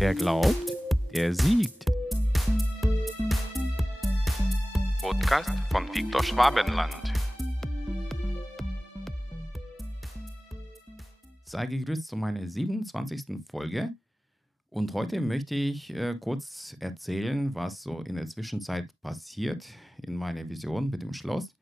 Wer glaubt, der siegt. Podcast von Viktor Schwabenland. Sei gegrüßt zu meiner 27. Folge. Und heute möchte ich äh, kurz erzählen, was so in der Zwischenzeit passiert in meiner Vision mit dem Schloss.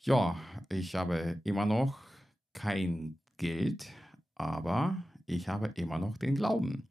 Ja, ich habe immer noch kein Geld, aber ich habe immer noch den Glauben.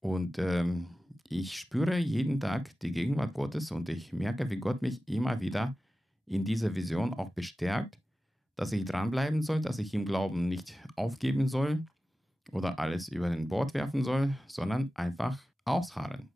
Und ähm, ich spüre jeden Tag die Gegenwart Gottes und ich merke, wie Gott mich immer wieder in dieser Vision auch bestärkt, dass ich dranbleiben soll, dass ich im Glauben nicht aufgeben soll oder alles über den Bord werfen soll, sondern einfach ausharren.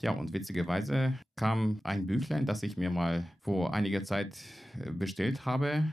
Ja, und witzigerweise kam ein Büchlein, das ich mir mal vor einiger Zeit äh, bestellt habe,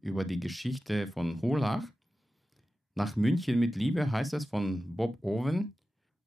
über die Geschichte von Holach. Nach München mit Liebe heißt es von Bob Owen.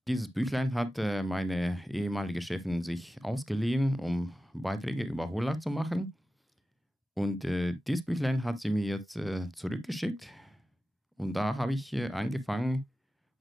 Dieses Büchlein hat äh, meine ehemalige Chefin sich ausgeliehen, um Beiträge über Holach zu machen. Und äh, dieses Büchlein hat sie mir jetzt äh, zurückgeschickt. Und da habe ich äh, angefangen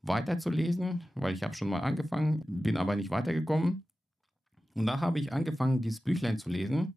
weiterzulesen, weil ich habe schon mal angefangen, bin aber nicht weitergekommen. Und da habe ich angefangen, dieses Büchlein zu lesen.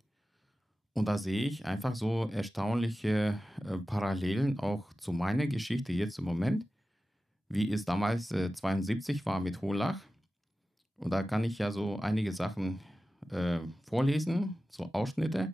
Und da sehe ich einfach so erstaunliche äh, Parallelen auch zu meiner Geschichte jetzt im Moment wie es damals äh, 72 war mit Holach. Und da kann ich ja so einige Sachen äh, vorlesen, so Ausschnitte.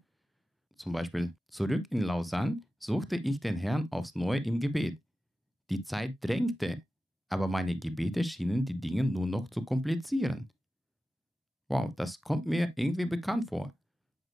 Zum Beispiel, zurück in Lausanne suchte ich den Herrn aufs Neue im Gebet. Die Zeit drängte, aber meine Gebete schienen die Dinge nur noch zu komplizieren. Wow, das kommt mir irgendwie bekannt vor.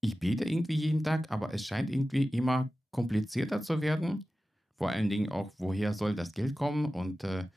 Ich bete irgendwie jeden Tag, aber es scheint irgendwie immer komplizierter zu werden vor allen Dingen auch, woher soll das Geld kommen und äh,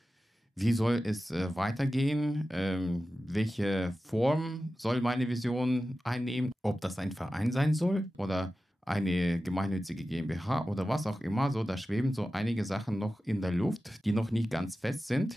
wie soll es äh, weitergehen? Ähm, welche Form soll meine Vision einnehmen? Ob das ein Verein sein soll oder eine gemeinnützige GmbH oder was auch immer. So, da schweben so einige Sachen noch in der Luft, die noch nicht ganz fest sind.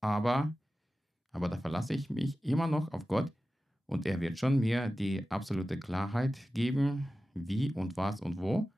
Aber, aber da verlasse ich mich immer noch auf Gott und er wird schon mir die absolute Klarheit geben, wie und was und wo.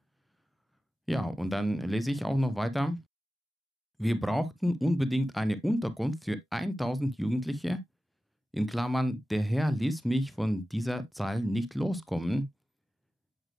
Ja, und dann lese ich auch noch weiter. Wir brauchten unbedingt eine Unterkunft für 1000 Jugendliche. In Klammern, der Herr ließ mich von dieser Zahl nicht loskommen.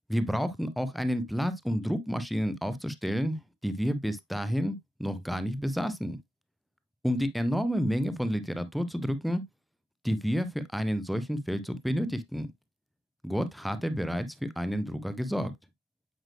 Wir brauchten auch einen Platz, um Druckmaschinen aufzustellen, die wir bis dahin noch gar nicht besaßen, um die enorme Menge von Literatur zu drücken, die wir für einen solchen Feldzug benötigten. Gott hatte bereits für einen Drucker gesorgt.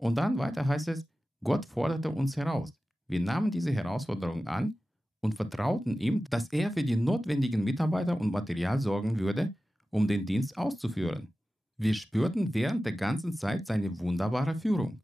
Und dann weiter heißt es, Gott forderte uns heraus. Wir nahmen diese Herausforderung an und vertrauten ihm, dass er für die notwendigen Mitarbeiter und Material sorgen würde, um den Dienst auszuführen. Wir spürten während der ganzen Zeit seine wunderbare Führung.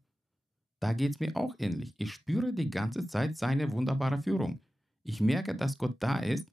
Da geht es mir auch ähnlich. Ich spüre die ganze Zeit seine wunderbare Führung. Ich merke, dass Gott da ist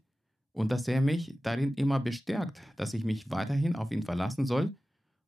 und dass er mich darin immer bestärkt, dass ich mich weiterhin auf ihn verlassen soll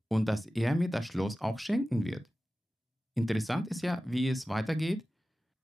und dass er mir das Schloss auch schenken wird. Interessant ist ja, wie es weitergeht.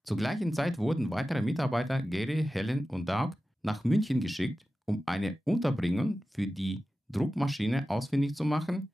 Zur gleichen Zeit wurden weitere Mitarbeiter, Gary, Helen und Doug, nach München geschickt, um eine Unterbringung für die Druckmaschine ausfindig zu machen.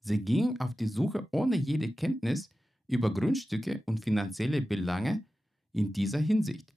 Sie gingen auf die Suche ohne jede Kenntnis über Grundstücke und finanzielle Belange in dieser Hinsicht.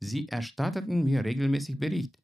Sie erstatteten mir regelmäßig Bericht.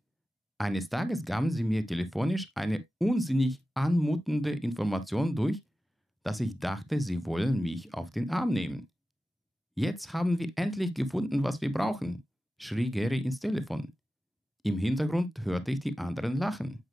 Eines Tages gaben sie mir telefonisch eine unsinnig anmutende Information durch, dass ich dachte, sie wollen mich auf den Arm nehmen. Jetzt haben wir endlich gefunden, was wir brauchen, schrie Gary ins Telefon. Im Hintergrund hörte ich die anderen lachen.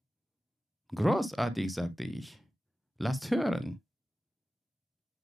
Großartig, sagte ich. Lasst hören.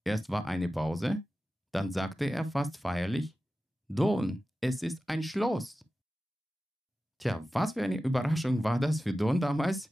Erst war eine Pause, dann sagte er fast feierlich, Don, es ist ein Schloss. Tja, was für eine Überraschung war das für Don damals?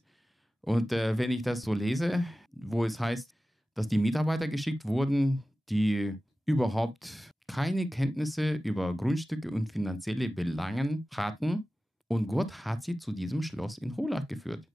Und äh, wenn ich das so lese, wo es heißt, dass die Mitarbeiter geschickt wurden, die überhaupt keine Kenntnisse über Grundstücke und finanzielle Belangen hatten. Und Gott hat sie zu diesem Schloss in Holach geführt.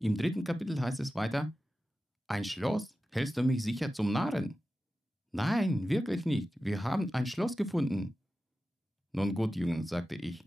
Im dritten Kapitel heißt es weiter, ein Schloss, hältst du mich sicher zum Narren? Nein, wirklich nicht. Wir haben ein Schloss gefunden. Nun gut, Jungen, sagte ich,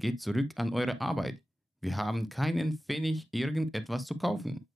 geht zurück an eure Arbeit. Wir haben keinen Pfennig irgendetwas zu kaufen.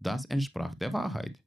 Das entsprach der Wahrheit.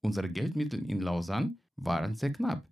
Unsere Geldmittel in Lausanne waren sehr knapp.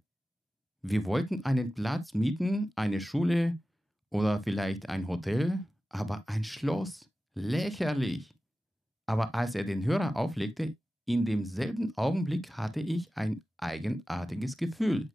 Wir wollten einen Platz mieten, eine Schule oder vielleicht ein Hotel, Aber ein Schloss, lächerlich. Aber als er den Hörer auflegte, in demselben Augenblick hatte ich ein eigenartiges Gefühl.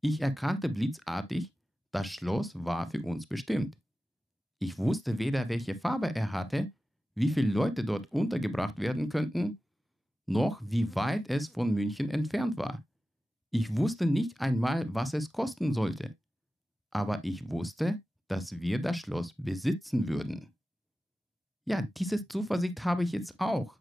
Ich erkannte blitzartig, das Schloss war für uns bestimmt. Ich wusste weder, welche Farbe er hatte, wie viele Leute dort untergebracht werden könnten, noch wie weit es von München entfernt war. Ich wusste nicht einmal, was es kosten sollte. Aber ich wusste, dass wir das Schloss besitzen würden. Ja, diese Zuversicht habe ich jetzt auch.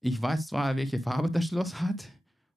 Ich weiß zwar, welche Farbe das Schloss hat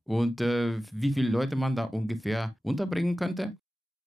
und äh, wie viele Leute man da ungefähr unterbringen könnte,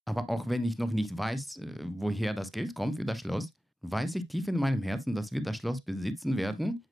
aber auch wenn ich noch nicht weiß, äh, woher das Geld kommt für das Schloss, weiß ich tief in meinem Herzen, dass wir das Schloss besitzen werden,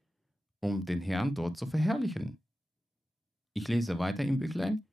um den Herrn dort zu verherrlichen. Ich lese weiter im Büchlein.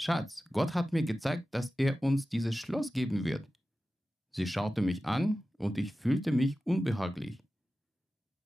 Schatz, Gott hat mir gezeigt, dass er uns dieses Schloss geben wird. Sie schaute mich an und ich fühlte mich unbehaglich.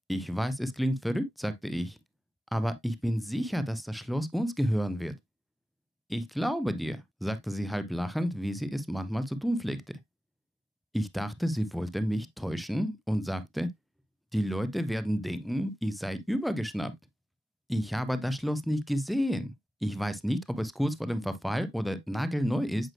Ich weiß, es klingt verrückt, sagte ich, aber ich bin sicher, dass das Schloss uns gehören wird. Ich glaube dir, sagte sie halb lachend, wie sie es manchmal zu tun pflegte. Ich dachte, sie wollte mich täuschen und sagte, die Leute werden denken, ich sei übergeschnappt. Ich habe das Schloss nicht gesehen. Ich weiß nicht, ob es kurz vor dem Verfall oder nagelneu ist.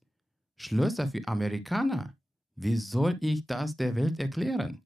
Schlösser für Amerikaner. Wie soll ich das der Welt erklären?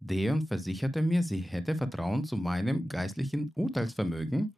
Deon versicherte mir, sie hätte Vertrauen zu meinem geistlichen Urteilsvermögen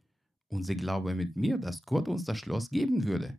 und sie glaube mit mir, dass Gott uns das Schloss geben würde.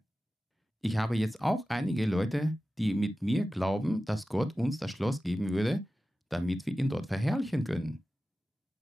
Ich habe jetzt auch einige Leute, die mit mir glauben, dass Gott uns das Schloss geben würde, damit wir ihn dort verherrlichen können.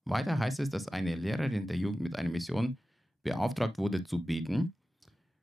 Weiter heißt es, dass eine Lehrerin der Jugend mit einer Mission beauftragt wurde zu beten.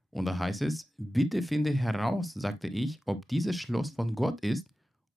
Und da heißt es, bitte finde heraus, sagte ich, ob dieses Schloss von Gott ist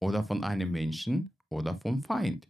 oder von einem Menschen oder vom Feind.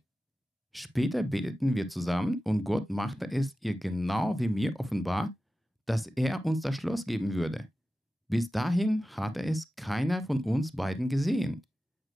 Später beteten wir zusammen und Gott machte es ihr genau wie mir offenbar, dass er uns das Schloss geben würde. Bis dahin hatte es keiner von uns beiden gesehen.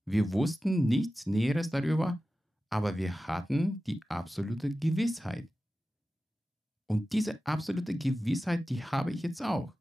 Wir wussten nichts Näheres darüber, aber wir hatten die absolute Gewissheit. Und diese absolute Gewissheit, die habe ich jetzt auch.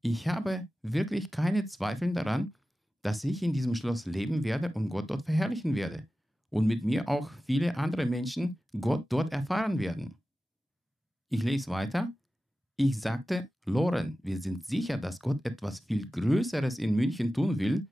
Ich habe wirklich keine Zweifel daran, dass ich in diesem Schloss leben werde und Gott dort verherrlichen werde und mit mir auch viele andere Menschen Gott dort erfahren werden. Ich lese weiter. Ich sagte, Loren, wir sind sicher, dass Gott etwas viel Größeres in München tun will,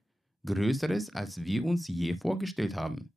Größeres, als wir uns je vorgestellt haben.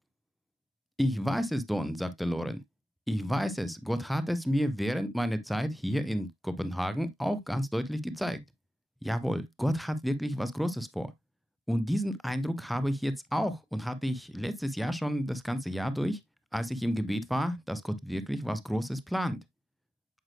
Ich weiß es, Don, sagte Loren. Ich weiß es, Gott hat es mir während meiner Zeit hier in Kopenhagen auch ganz deutlich gezeigt. Jawohl, Gott hat wirklich was Großes vor. Und diesen Eindruck habe ich jetzt auch und hatte ich letztes Jahr schon das ganze Jahr durch, als ich im Gebet war, dass Gott wirklich was Großes plant.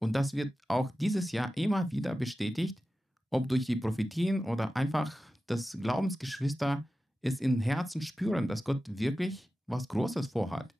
Und das wird auch dieses Jahr immer wieder bestätigt, ob durch die Prophetien oder einfach das Glaubensgeschwister es im Herzen spüren, dass Gott wirklich was Großes vorhat.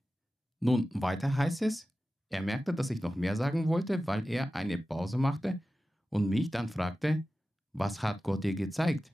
Nun, weiter heißt es, er merkte, dass ich noch mehr sagen wollte, weil er eine Pause machte und mich dann fragte, was hat Gott dir gezeigt?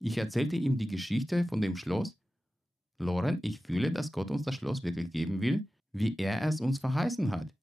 Ich erzählte ihm die Geschichte von dem Schloss. Loren, ich fühle, dass Gott uns das Schloss wirklich geben will, wie er es uns verheißen hat.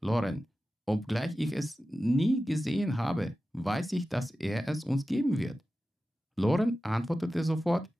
Loren, obgleich ich es nie gesehen habe, weiß ich, dass er es uns geben wird. Loren antwortete sofort,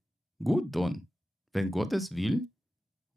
Gut, Don, wenn Gott es will,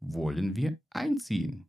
wollen wir einziehen.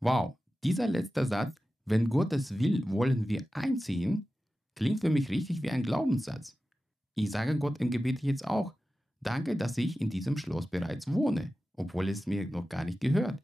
Wow, dieser letzte Satz, wenn Gott es will, wollen wir einziehen, klingt für mich richtig wie ein Glaubenssatz. Ich sage Gott im Gebet jetzt auch, danke, dass ich in diesem Schloss bereits wohne, obwohl es mir noch gar nicht gehört.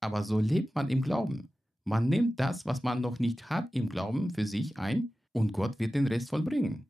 Aber so lebt man im Glauben. Man nimmt das, was man noch nicht hat im Glauben für sich ein und Gott wird den Rest vollbringen.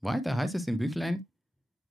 Weiter heißt es im Büchlein,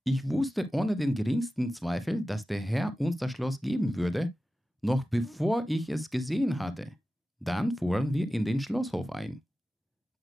ich wusste ohne den geringsten Zweifel, dass der Herr uns das Schloss geben würde, noch bevor ich es gesehen hatte. Dann fuhren wir in den Schlosshof ein.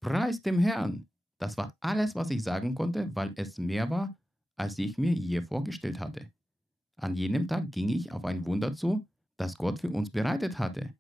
Preis dem Herrn! Das war alles, was ich sagen konnte, weil es mehr war, als ich mir je vorgestellt hatte. An jenem Tag ging ich auf ein Wunder zu, das Gott für uns bereitet hatte.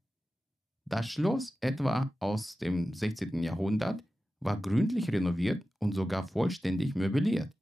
Das Schloss, etwa aus dem 16. Jahrhundert, war gründlich renoviert und sogar vollständig möbliert.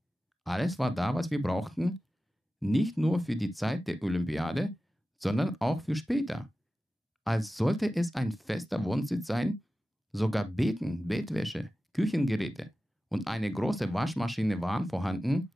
Alles war da, was wir brauchten, nicht nur für die Zeit der Olympiade, sondern auch für später. Als sollte es ein fester Wohnsitz sein, sogar Betten, Bettwäsche, Küchengeräte und eine große Waschmaschine waren vorhanden.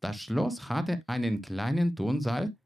Das Schloss hatte einen kleinen Tonsaal,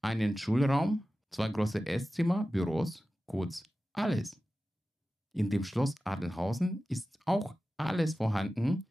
einen Schulraum, zwei große Esszimmer, Büros, kurz alles. In dem Schloss Adelhausen ist auch alles vorhanden.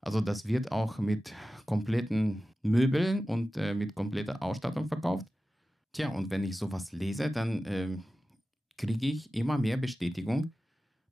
Also das wird auch mit kompletten Möbeln und äh, mit kompletter Ausstattung verkauft. Tja, und wenn ich sowas lese, dann äh, kriege ich immer mehr Bestätigung,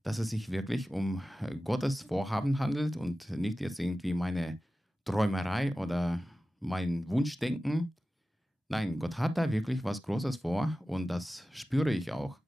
dass es sich wirklich um äh, Gottes Vorhaben handelt und nicht jetzt irgendwie meine Träumerei oder mein Wunschdenken. Nein, Gott hat da wirklich was Großes vor und das spüre ich auch.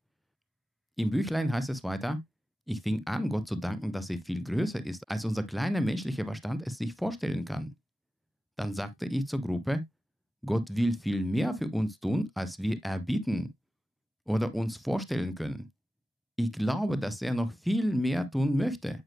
Im Büchlein heißt es weiter, ich fing an, Gott zu danken, dass er viel größer ist, als unser kleiner menschlicher Verstand es sich vorstellen kann. Dann sagte ich zur Gruppe, Gott will viel mehr für uns tun, als wir erbieten oder uns vorstellen können. Ich glaube, dass er noch viel mehr tun möchte.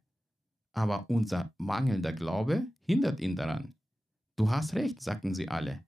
Aber unser mangelnder Glaube hindert ihn daran. Du hast recht, sagten sie alle.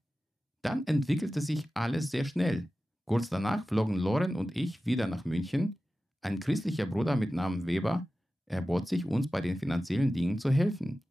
Dann entwickelte sich alles sehr schnell. Kurz danach flogen Loren und ich wieder nach München. Ein christlicher Bruder mit Namen Weber erbot sich uns bei den finanziellen Dingen zu helfen.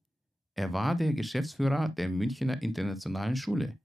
Er war der Geschäftsführer der Münchner Internationalen Schule.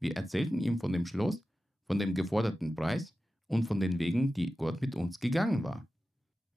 Wir erzählten ihm von dem Schloss, von dem geforderten Preis und von den Wegen, die Gott mit uns gegangen war.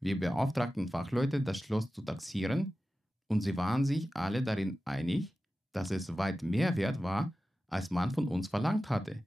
Wir beauftragten Fachleute, das Schloss zu taxieren, und sie waren sich alle darin einig, dass es weit mehr wert war, als man von uns verlangt hatte.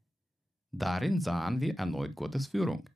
Darin sahen wir erneut Gottes Führung.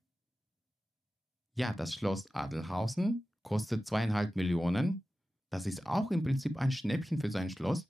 Ja, das Schloss Adelhausen kostet zweieinhalb Millionen. Das ist auch im Prinzip ein Schnäppchen für sein Schloss,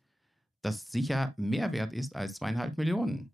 das sicher mehr wert ist als zweieinhalb Millionen.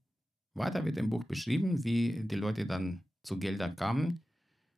Weiter wird im Buch beschrieben, wie die Leute dann zu Geldern kamen,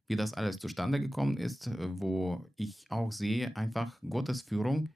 wie das alles zustande gekommen ist, wo ich auch sehe einfach Gottes Führung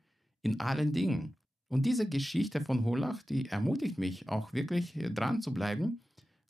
in allen Dingen. Und diese Geschichte von Holach, die ermutigt mich auch wirklich dran zu bleiben,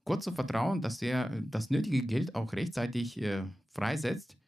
Gott zu vertrauen, dass er das nötige Geld auch rechtzeitig äh, freisetzt.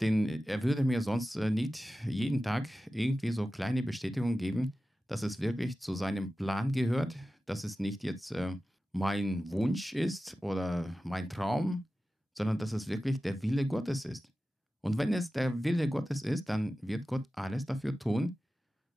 Denn er würde mir sonst äh, nicht jeden Tag irgendwie so kleine Bestätigungen geben, dass es wirklich zu seinem Plan gehört, dass es nicht jetzt äh, mein Wunsch ist oder mein Traum, sondern dass es wirklich der Wille Gottes ist. Und wenn es der Wille Gottes ist, dann wird Gott alles dafür tun,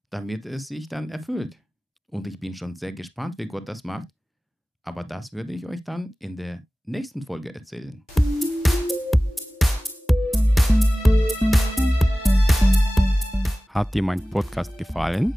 damit es sich dann erfüllt. Und ich bin schon sehr gespannt, wie Gott das macht. Aber das würde ich euch dann in der nächsten Folge erzählen. Hat dir mein Podcast gefallen?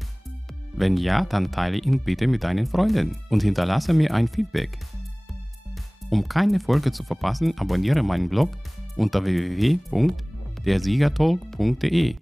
Wenn ja, dann teile ihn bitte mit deinen Freunden und hinterlasse mir ein Feedback. Um keine Folge zu verpassen, abonniere meinen Blog unter www.dersiegertalk.de